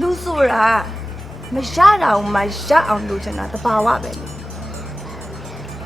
လူဆိုတာမရတာကိုမရအောင်လုပ်ချင်တာတဘာဝပဲလေ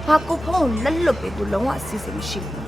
ဘာကိုဖုံးကိုလက်လွတ်ပေးဖို့လုံးဝအစီအစဉ်မရှိဘူး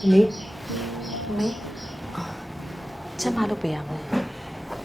သမီးမေအော်ချက်မလုပ်ပေးရမလဲ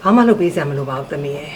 ဘာမှလုပ်ပေးစရာမလိုပါဘူးသမီးရဲ့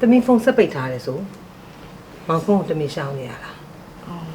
သမီးဖုန်းဆက်ပိတ်ထားတယ်ဆိုမောင်ဖုန်းကိုသမီးရှောင်းနေရတာအော်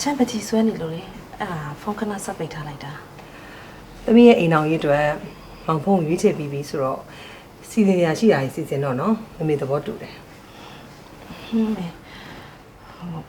ချက်ပတိဆွဲနေလို့လေအဲ့ဒါဖုန်းခဏဆက်ပိတ်ထားလိုက်တာသမီးရဲ့အိမ်အောင်ရေးအတွက်မောင်ဖုန်းကိုရွေးချယ်ပြီးပြီဆိုတော့စီစဉ်ရရှိတာကြီးစီစဉ်တော့နော်သမီးသဘောတူတယ်ဟင်းမေဟို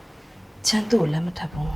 ချမ်းသူ့ကိုလက်မထပ်ဘူး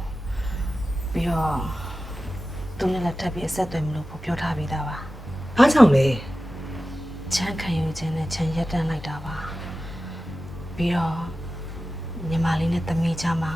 ပြီးတော့ သူနဲ့လက်ထပ်ပြီးအဆက်အသွယ်မလုပ်ဘူးပြောထားပြီးသားပါဘာကြောင့်လဲချမ်းခံယူခြင်းနဲ့ချမ်းရက်တန်းလိုက်တာပါပြီးတော့ညီမလေးနဲ့တမီးချမှာ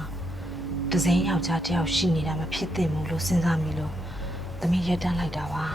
ဒဇင်းယောက်ျားတစ်ယောက်ရှိနေတာမဖြစ်သင့်ဘူးလို့စဉ်းစားမိလို့တမီးရက်တန်းလိုက်တာပါ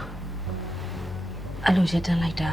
အဲ့လိုရက်တန်းလိုက်တာ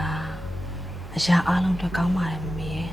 အရာအလုံးအတွက်ကောင်းပါတယ်မမေရဲ့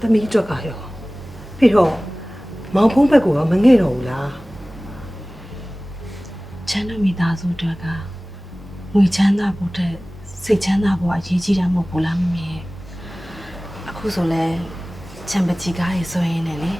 သမီးအတွက်ကရောပြီးတော့မောင်ဖုန်းဘက်ကရောမငဲ့တော့ဘူးလား ချမ်းတို့မိသားစုအတွက်ကငွေချမ်းသာဖို့တဲ့စိတ်ချမ်းသာဖို့အရေးကြီးတာမဟုတ်ဘူးလားမမေရဲ့အခုဆိုလဲချမ်းပကြီးကားရေးဆိုရင်လည်းလေ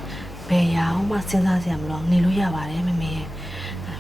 ဘယ်ရအောင်မှစဉ်းစားစရာမလိုနေလို့ရပါတယ်မမေရဲ့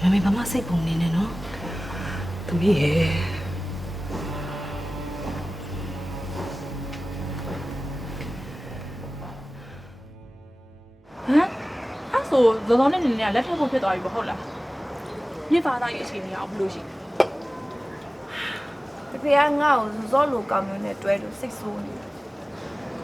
မမေဘာမှစိတ်ပုံနေနဲ့နော်သမီးရဲ့ဟမ်အဲ့ဆိုဇော်ဇော်နဲ့နေနေကလက်ထပ်ဖို့ဖြစ်သွားပြီမဟုတ်လား မြေပါသားရဲ့အခြေအနေကဘယ်လိုရှိတဖေကငါ့ကိုဇော့လိုကောင်းမျိုးနဲ့တွဲလို့စိတ်ဆိုးနေတယ်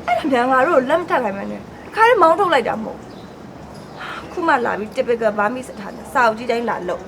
အဲ့ဒါမြန်ငါတို့ကိုလက်မထပ်ခိုင်းမနဲ့တခါလေးမောင်းထုတ်လိုက်တာမဟုတ်ဘူးခုမှလာပြီး typical ဘာမီစထားတယ်စာအုပ်ကြီးတိုင်းလာလို့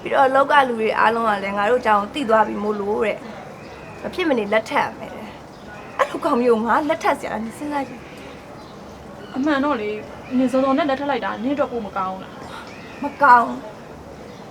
ပြီးတော့လောကလူတွေအားလုံးကလည်းငါတို့ကြောင်တိသွားပြီမို့လို့တဲ့မဖြစ်မနေလက်ထပ်ရမယ်တဲ့အဲ့လိုကောင်မျိုးငါလက်ထပ်စရာနေစဉ်းစားကြည့်အမှန်တော့လေ နေဇော်ဇော်နဲ့လက်ထပ်လိုက်တာနင်းတော့ကိုမကောင်းဘူးလားမကောင်း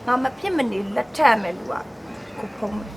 ငါမဖြစ်မနေလက်ထပ်ရမယ်လူကကိုဖုံးမယ်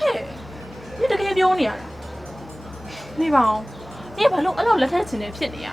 ဟဲ့နင်တကယ်ပြောနေရတာနေပါအောင်နင်ဘာလို့အဲ့လိုလက်ထပ်ချင်နေဖြစ်နေရ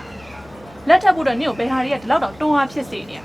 လက်ထပ်ဖို့တော့နင်ကိုဘယ်ဟာတွေကဒီလောက်တော့တွန်းအားဖြစ်စေနေရ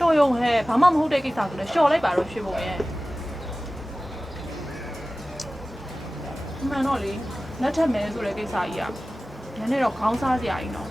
တော်ရုံဟဲ့ဘာမှမဟုတ်တဲ့ကိစ္စဆိုလဲရှော့လိုက်ပါတော့ရွှေဘုံရဲ့အမှန်တော့လေလက်ထပ်မယ်ဆိုတဲ့ကိစ္စကြီးကန ည်းနည်းတော့ခေါင်းစားစရာကြီးနော်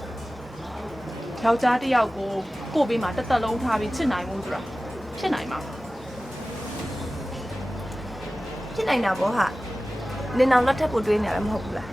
ယောက်ျားတစ်ယောက်ကိုကို့ဘေးမှာတစ်သက်လုံးထားပြီးချစ်နိုင်မှုဆိုတာဖြစ်နိုင်မှာဖြစ်နိုင်တာပေါ့ဟာနင်အောင်လက်ထပ်ဖို့တွေးနေရတယ်မဟုတ်ဘူးလား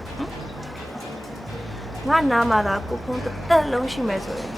ငါနာမှာသာကိုဖုံးတစ်သက်လုံးရှိမယ်ဆိုရင်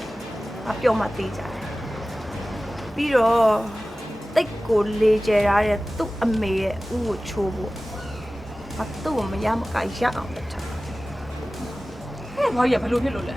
ငါပြောမှသေးကြတယ်ပြီးတော့တိတ်ကိုလေကျဲထားတဲ့သူ့အမေရဲ့ဥကိုချိုးဖို့ငါသူ့ကိုမရမကရအောင်လက်ထပ် ဟဲ့ဘာကြီးကဘယ်လိုဖြစ်လို့လဲ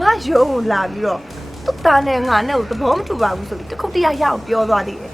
ငါယုံလာပြီးတော့သူ့သားနဲ့ငါနဲ့ကိုသဘောမတူပါဘူးဆိုပြီးတခုတ်တရရအောင်ပြောသွားသေးတယ်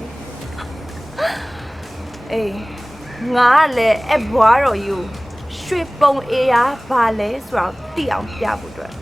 အေးငါကလည်းအဘွားတော်ယူရွှေပုံအေးရဘာလဲဆိုတော့တိအောင်ပြဖို့အတွက်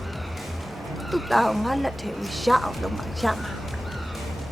သူ့သားကိုငါလက်ထဲကိုရအောင်လုပ်မှရမှာ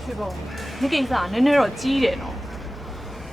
ရွှေဘုံဒီကိစ္စကနည်းနည်းတော့ကြီးတယ်နော်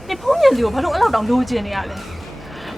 နေဖုန်းညင်စီကိုဘာလို့အဲ့လောက်တောင်လိုချင်နေရလဲ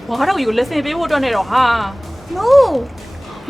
ဘွားတော့ယူလက်စင်ပေးဖို့အတွက်နဲ့တော့ဟာ no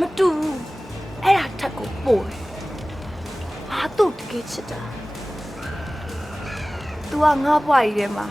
မတူဘူးအဲ့ဒါထက်ကိုပို့တယ်ကယ်ချစ်တာ तू ကငါ့ဘွားကြီးထဲမှာ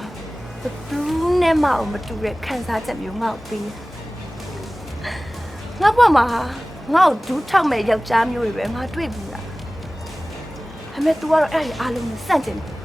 ဘယ်သူနဲ့မှမတူတဲ့ခံစားချက်မျိုးငါ့ကိုပေးငါ့ဘွားမှာငါ့ကိုဒူးထောက်မဲ့ယောက်ျားမျိုးတွေပဲငါတွေ့ဘူးလားအမေ तू ကတော့အဲ့ဒီအားလုံးနဲ့စန့်ကျင်တယ်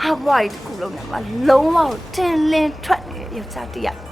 ငါ့ဘွားကြီးတစ်ခုလုံးနဲ့မှလုံးဝတင်လင်းထွက်နေတဲ့ယောက်ျားတစ်ယောက်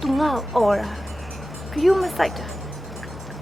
तू ငါ့ကိုအော်တာဂယုမဆိုင်တာ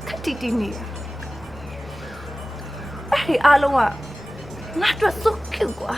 ခက်တီတီနေတာအဲ့ဒီအားလုံးကငါတို့စုကျူကွာ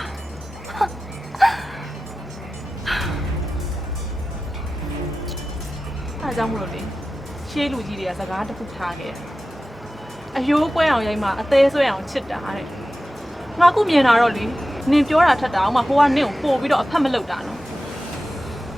အားကြောင့်မလို့လေရှေးလူကြီးတွေကစကားတစ်ခုထားခဲ့တယ်အယိုးပွဲအောင်ရိုက်မှအသေးဆွဲအောင်ချစ်တာတဲ့ငါခုမြင်တာတော့လေနင်ပြောတာထက်တာအောင်မှဟိုကနင့်ကိုပို့ပြီးတော့အဖက်မလုပ်တာနော်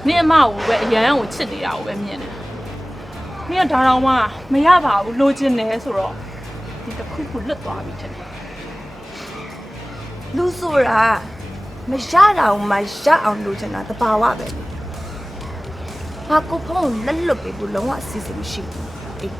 နင်အမကိုပဲအရန်ကိုချစ်နေတာကိုပဲမြင်တယ်နင်ကဒါတော့မှမရပါဘူးလိုချင်တယ်ဆိုတော့ဒီတစ်ခုခုလွတ်သွားပြီထင်တယ်လူဆိုတာမရတာကိုမရအောင်လုပ်ချင်တာတဘာဝပဲလေငါကိုဖုန်းကိုလက်လွတ်ပေးဖို့လုံးဝအစီအစဉ်မရှိဘူးအေး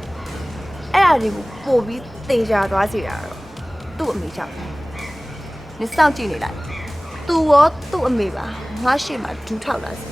အဲ့အရာတွေကိုပို့ပြီးတေချာသွားစီတာတော့သူ့အမေကြောင့်နေစောင့်ကြည့်နေလိုက်သူရောသူ့အမေပါငါရှိမှဒူးထောက်လာစီ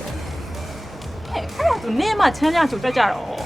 တယ် ဟဲ့အဲ့ဒါဆိုနင်မှချမ်းချမ်းကြိုတက်ကြတော့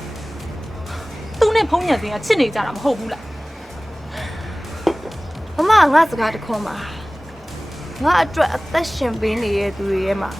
သူနဲ့ဖုံးညံတင်ကချစ်နေကြတာမဟုတ်ဘူးလားမမကငါစကားတခွန်းပါငါအတွက်အသက်ရှင်ပေးနေတဲ့သူတွေရဲ့မှာ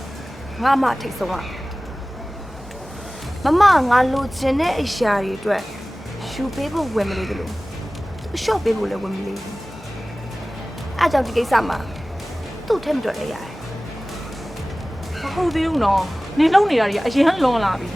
ငါမှထိတ်ဆုံးอ่ะမမငါလိုချင်တဲ့အရာတွေအတွက်ယူပေးဖို့ဝင်မလို့တလို့အလျှော့ပေးဖို့လည်းဝင်မလို့ဘူးအားကြောင့်ဒီကိစ္စမှာသူ့ထက်မတော်လည်းရတယ်မဟုတ်သေးဘူးနော် နင်လုံနေတာတွေကအရင်လွန်လာပြီ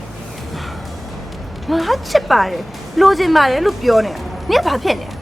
ငါချစ်ပါတယ်လိုချင်ပါတယ်လို့ပြောနေတာနင်ကဘာဖြစ်နေတာ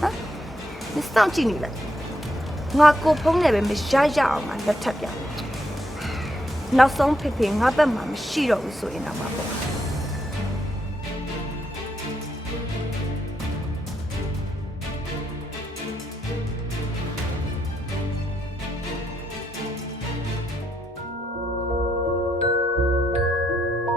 ဟမ်နင်စောင့်ကြည့်နေလိုက်ငါကိုဖုံးနေပဲမရရအောင်ငါလက်ထပ်ပြနောက်ဆုံးဖေဖေငါဘက်မှာမရှိတော့ဘူးဆိုရင်တော့မှာပေါ့